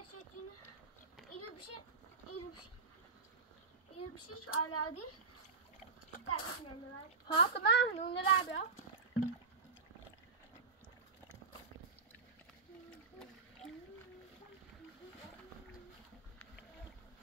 ters ettiğini iyi bir şey iyi bir şey iyi bir şey şu ala değil. Fatıma neler yapıyor?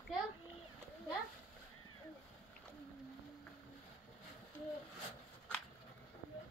Gel. Gel.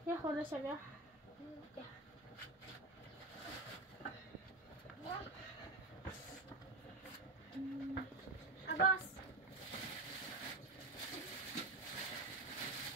Ya orada seviyor. Abbas.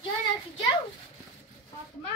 Gel gel. فاطمة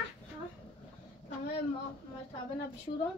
تمام ما تعبنا بشورهم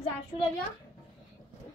زعل شو لبيا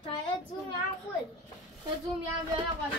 تعال زوم يا عفوا. تزوم يا بيا قاعد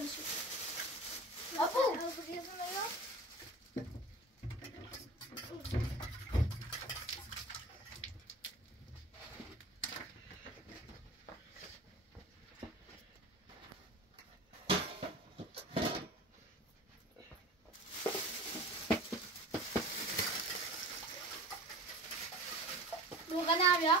Hakan abi ya.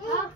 Ha?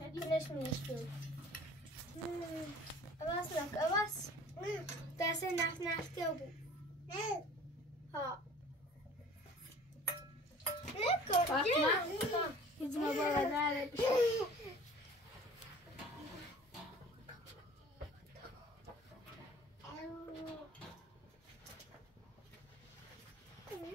Hep iyileşmeyi istiyorum.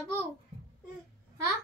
Taboe. Huh?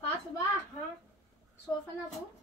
Warte mal. Huh? So.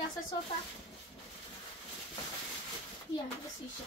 باصل يا سوفا يا بس يشوف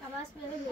خلاص ببین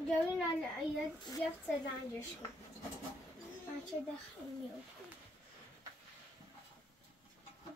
ببین الان یه گفت زدنجش کن. بچه دخل میاد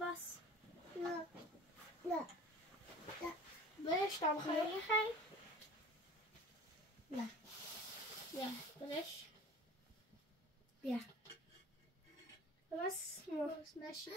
بس. نه نه. بلاش تعال خير خیلی Yeah. Yeah. Finish. Yeah. Was? Was nasz?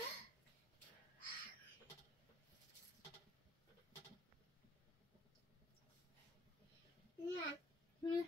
Nie. Nie.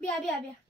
Yeah. Yeah.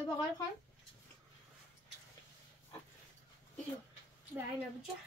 ما بغير خان. بعنا بجح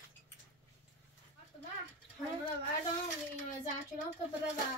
أنا بعدهم إذا كنا كبرنا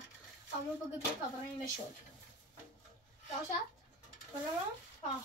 أمو بقدر كبرين لشول راشد برا آه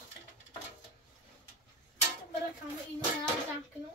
برا كم إنه أنا جاكنو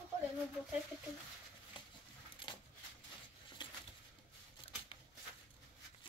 أقول إنه بوكي كتير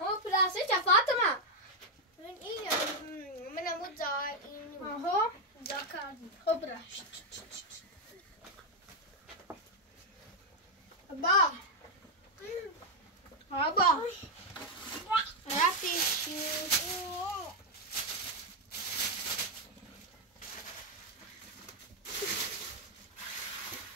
أو بلاسي يا فاطمة من. این Ona mu da i Aha. Dobra. Aba. Aba. Happy.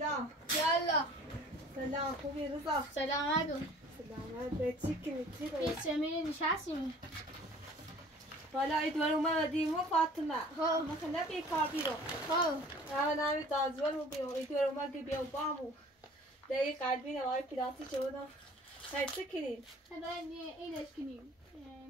يلا يلا سلام خوبی رضا سلام عليكم سلامت بچی که میگی في سمين شاسمي والا ایدوار اومد دیمو فاطمه ها مثلا بی کار بیرو ها اما نمی تازور رو بیرو ایدوار اومد که بیو بامو دایی قلبی نوای پیلاتی چودم هر چه کنین هذا اینش کنیم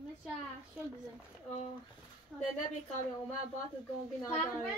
مثل شل بزن آه ده نبی کار اومد با تو گونگی ناداره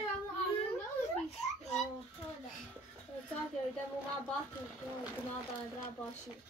همون آمون نبودی آه تا که ایدم اومد با تو گونگی ناداره باشی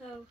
ها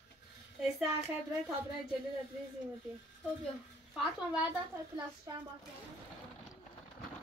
ایسا خبره تا برای جلو ندریزی مدی خب بیا فاطمه بعد تا کلاس شام باید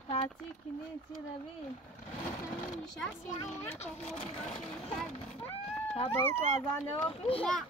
فاتی کنی چی روی نشستی دیگه تو خودی باشه کردی تا با تو آزان نوابی نه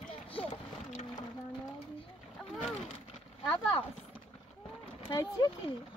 آزان نوابی عباس هی چی کنی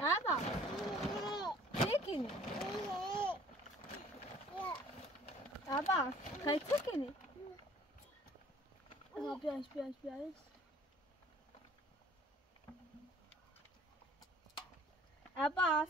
عباس taking it? Abba, kay taking it? Ama biraz biraz biraz. Abbas.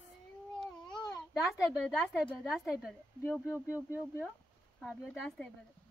Ders tebeli, ders tebeli, ders tebeli. Biyo, biyo, biyo, biyo, biyo. Ha, biyo, ders tebeli.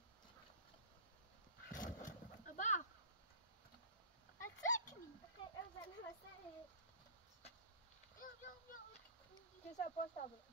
Deixa eu apostar, Bruno.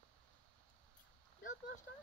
Eu apostar.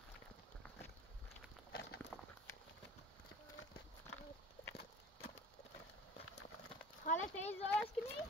Olha, três horas que nem...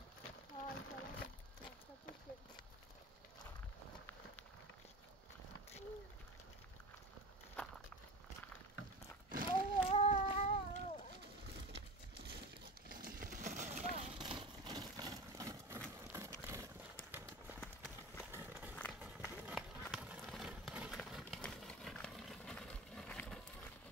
Ai, caramba. Tá, tá puxando.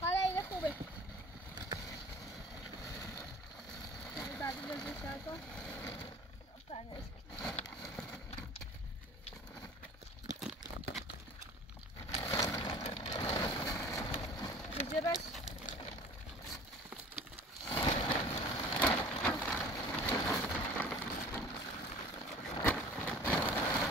Hala yine خوبه. بعد بزن شرطا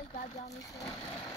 É da almissão.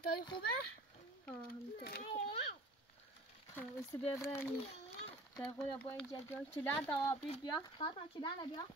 يعمل ساش انتای خوبه؟ ها همینطوری خب بس ببرم در خود با اینجا بیا چلا دوابی بیا فاطمه چی دانه بیا؟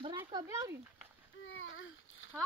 برای کجا بیاریم؟ ها؟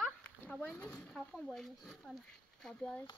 هوای نیست هوا باید نیست آره تا بیارش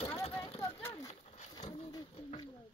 حالا برای کجا بیاریم؟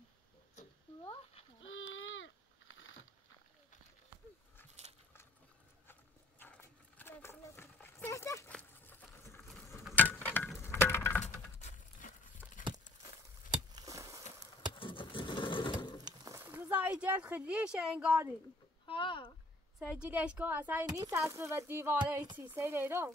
خیلیش انگاری. ها. سجلش کن اصلا نیست اصلا و دیواره چی سیلیرم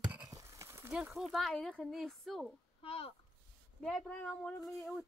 جد خوب این خیلی سو. ها. بیا بریم همون میری او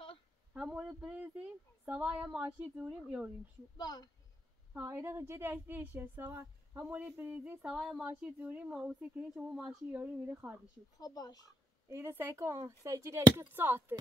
ها. همون بریزیم سوای ماشی دوریم یوریم شو. با. ها این جدش دیشه سوا همون بریزیم سوای ماشی دوریم و اوسی کنیم چون ماشی یوریم میره خالی شد خب باش. این سکن سجلش کن ساعته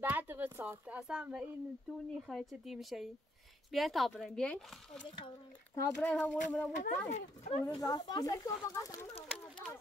بعد به ساعته اصلا و این تو نی خیلی چه دی میشه این؟ Bien toplang, bien. Toplang ha mulu mulu mutan. Mulu zas. Basa ko baka sa mga tao.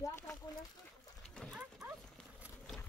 Ya pa ko na.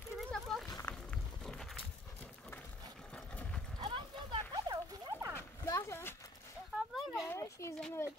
Kini sa po. Awan jo ba ka do hinata. Basa. Khabar na. Shi zanwed.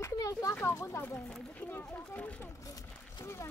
Bikini sa ka ko sa ba na. Bikini sa ka. Kini sa.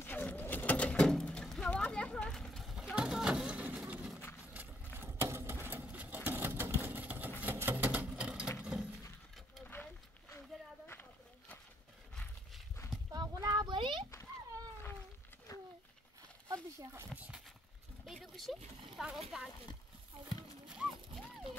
Hawa ya ko. Ko ko. şey yapmış. Eylül kuşu şey? ben o verdim. Şey.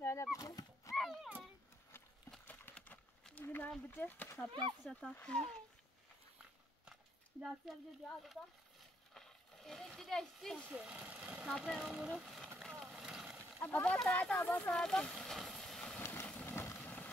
Nerede bıcı? Gülen bıcı. Saplantı çataklı. Biraz sevdi diye adam. Elektrileşti işi. Saplaya vurup. Abba tarafta, abba tarafta.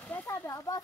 Gel tabi, abba.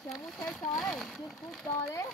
Siamo cercare di buttare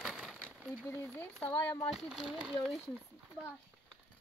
i brisi, stava a macchina di origine. Vai.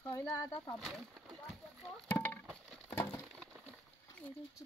Poi la da tappo. Vai, tappo. Mi dice,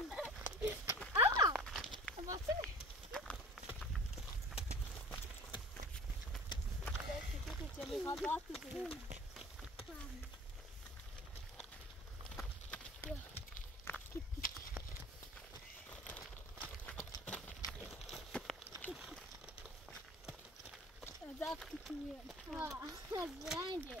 Завтра нет. А, зря.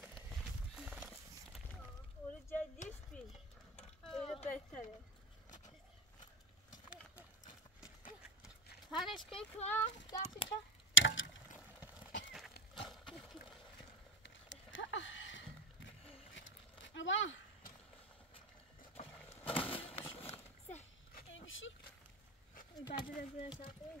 nagmula sa akin.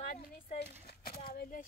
yapayım. من سر دعوالش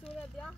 سوره بیا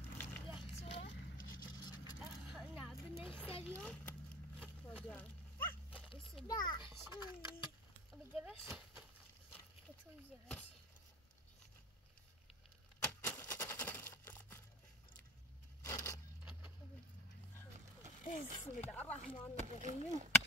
نه بنستریو بیا بجرش بتون جرش بسم الله الرحمن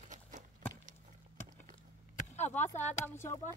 Abba salad am Zauber.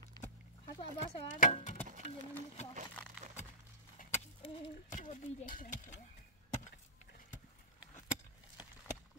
Hast du Abba salad? Und dann mit Kopf. Und wie der Knöpfe.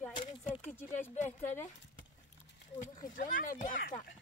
قاعدين نسكت جلاش بيتنا ونخجلنا بأسعار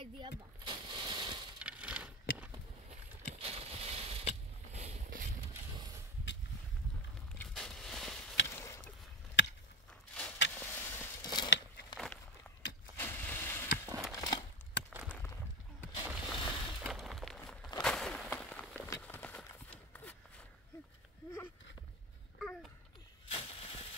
idea.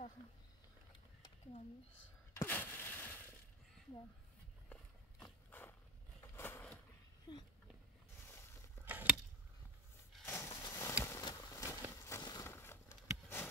Bahçede.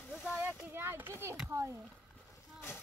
روزا یکی یه جدی خواهی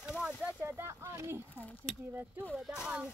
اما دا شده آنی خواهی چیزی و تو و دا آنی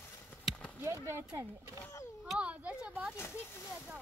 یک bana bir pizza da.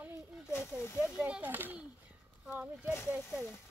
آمی این جد بهتره آمی جد بهتره یکی دی جد بریزی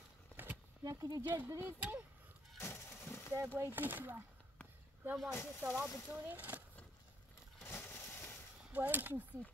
Like if you just listen, that way this way. Then once you start opportunity, where you sit.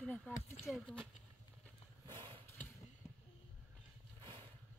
سر در نکنه فاسد چه دون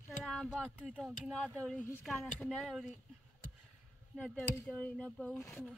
برم با توی دون که نداری هیچ کنه نداری نداری داری نه با او تو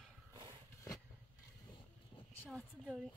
شانس داری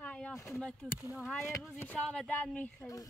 حیات ما تو کنه های روزی شام در می‌خری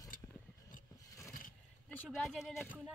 دشو بیا جلی نکنه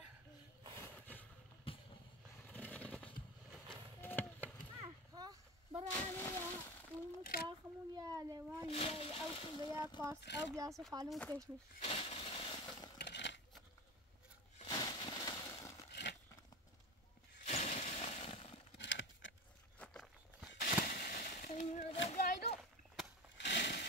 برای اون مساخمون یا لیوان یا او کنده یا پاس او بیاس خالون کشمش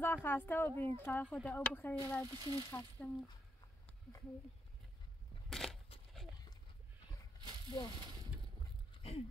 だハスタオビンタホタオブカリラビシミハスタム。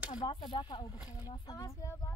Abaixa a beca, Hugo. Abaixa a beca.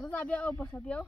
Tata beo opo sa beo.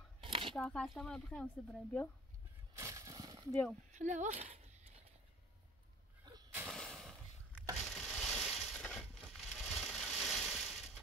a casa sa ma bkham se bra beo. Beo. Hello.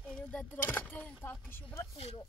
Ele da droste tak şu bra uro.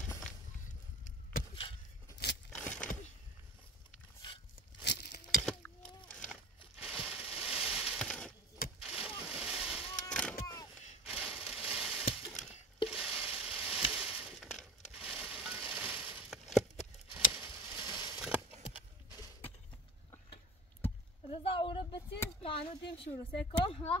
رضا بچین تانو دیم شروع. سکو ها.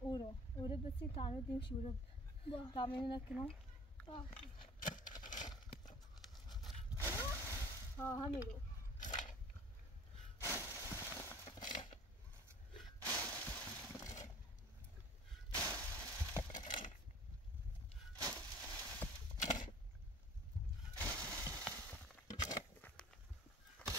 او رو او رو بچین تانو دیم شروع. تا منو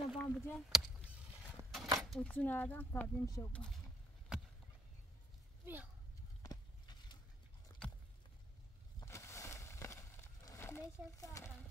Böyle bana bir de uçun adam tadını şey var. Neyse sağ olun.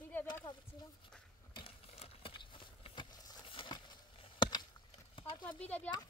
Lilia biar tak kecil. Fatma bir de bir al.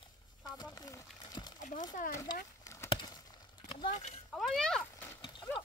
Sabah bir. Abla sen nerede? Abla. Abla ya. Abla.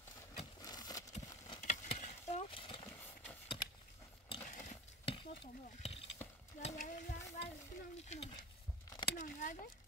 Yok. Yok tamam. Ya ya ya ya. Şunu şunu. Şunu nerede?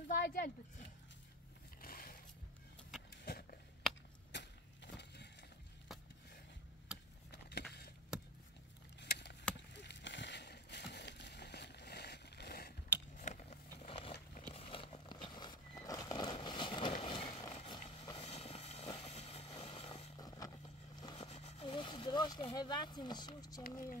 I have warte, ich suche Jamil.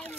Jangan,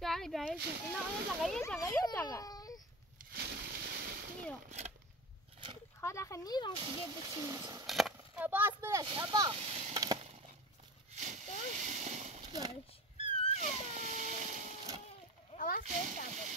jangan, jangan, jangan, jangan, jangan, jangan. Mira. هذا خليه راح تجيب بتشيل عباس بلاش عباس بلاش عباس ليش تعبت؟ لا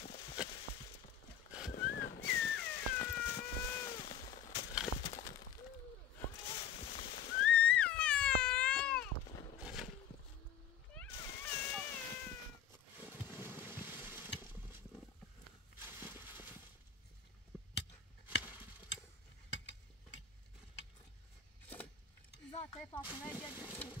可以放出来一点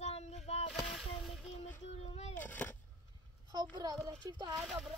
رضا می بابا فهمیدی مدور اومده. خب خب برا برا چی تو هر برا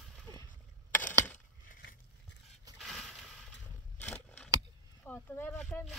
فاطمه را ته میگی؟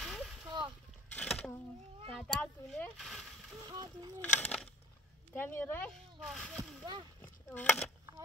ها. دادر دونه ها دونه. ته میره ها برا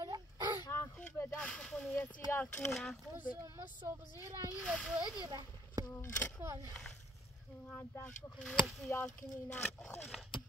آره. ها خوبه دست بخونی یه سیار کنی نه خوبه. ما صبح زیر رنگی و جوه دیره کن دست بخونی یه سیار کنی نه خوب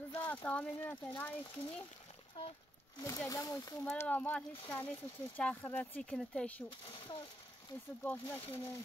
رضا تامینه تنا ایکنی بجلا مویسو مرا رامان هیچ کنی سو چه چاخراتی کنه تشو ایسو گوش نکنه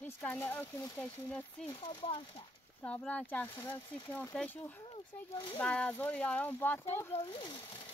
هیچ کنی او کنه تشو نسی خب باشه صابران چاخراتی کنه تشو سی گویی بعد از اون یارم گویی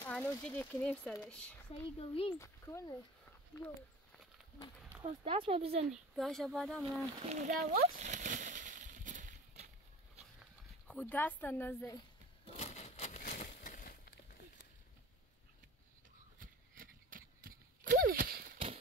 انو جدی کنیم سرش سی گویی کنه یو خب دست نبزنی باشه بادم نه دوات خود دست نزد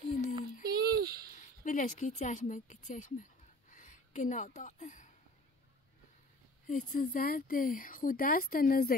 اینه بلش کی چشمک کی چشمک که نادار ایسو زرده خود دست نزد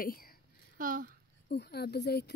ها او ابزایت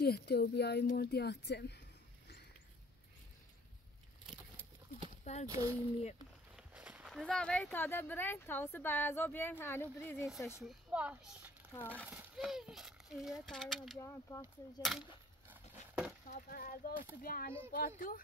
یه تو بیای مردی آتم برگوی میه رضا وی تاده برین تا واسه برازا بیایم هنو بریز این سشو باش ها ایه تایم بیام پاس جدید تا برازا واسه بیام هنو باتو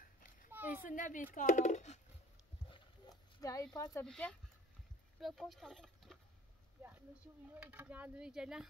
ایسو نبی کارا جایی پاس بکه بیا پشت هم یا نشو ایو ایچی گندوی جلا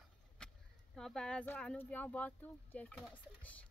تا برازا هنو بیام باتو جای کراسش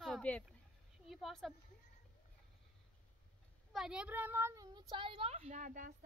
ها. خب بیایم یه پارسا بکن بعد ابراهیم هم اینو چایی با نه دست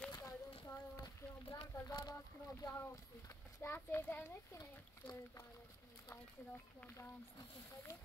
یه کارون کار راست کنم برم دار راست کنم بیا راست کنم دست ایده نکنه سر دار راست کنم دست راست کنم برم سمت خیلی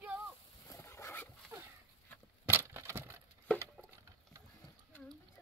یو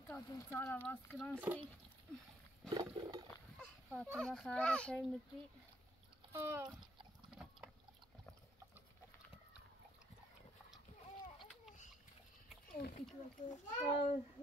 کار راست کنم سی فاطمه خواهر خیلی متی ها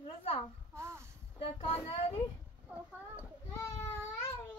رضا دکان نری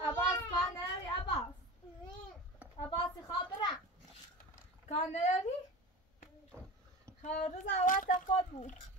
عباس کان نری عباس عباس خواب برم کان نری رضا وقت خود بود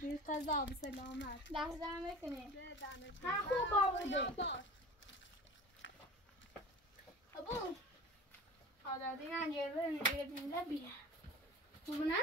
بی قضا بسلامت دست در نکنه هم خوب آمده ابو حالا دیگه انجام نگیره بینده بیه خوب نه؟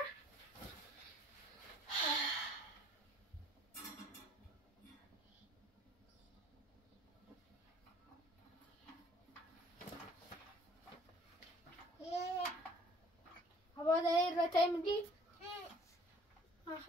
هوا داری رتای میدی؟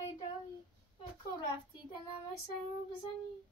پیدایی کو رفتی دنم سنگ بزنی.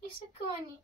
ایسه کنی.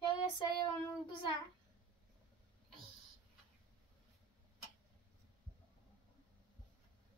بیا سری رو بزن.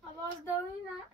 آواز داری نه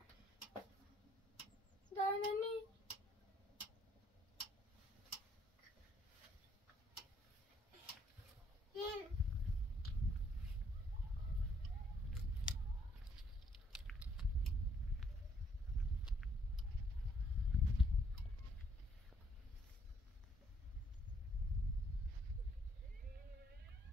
نی. Yeah.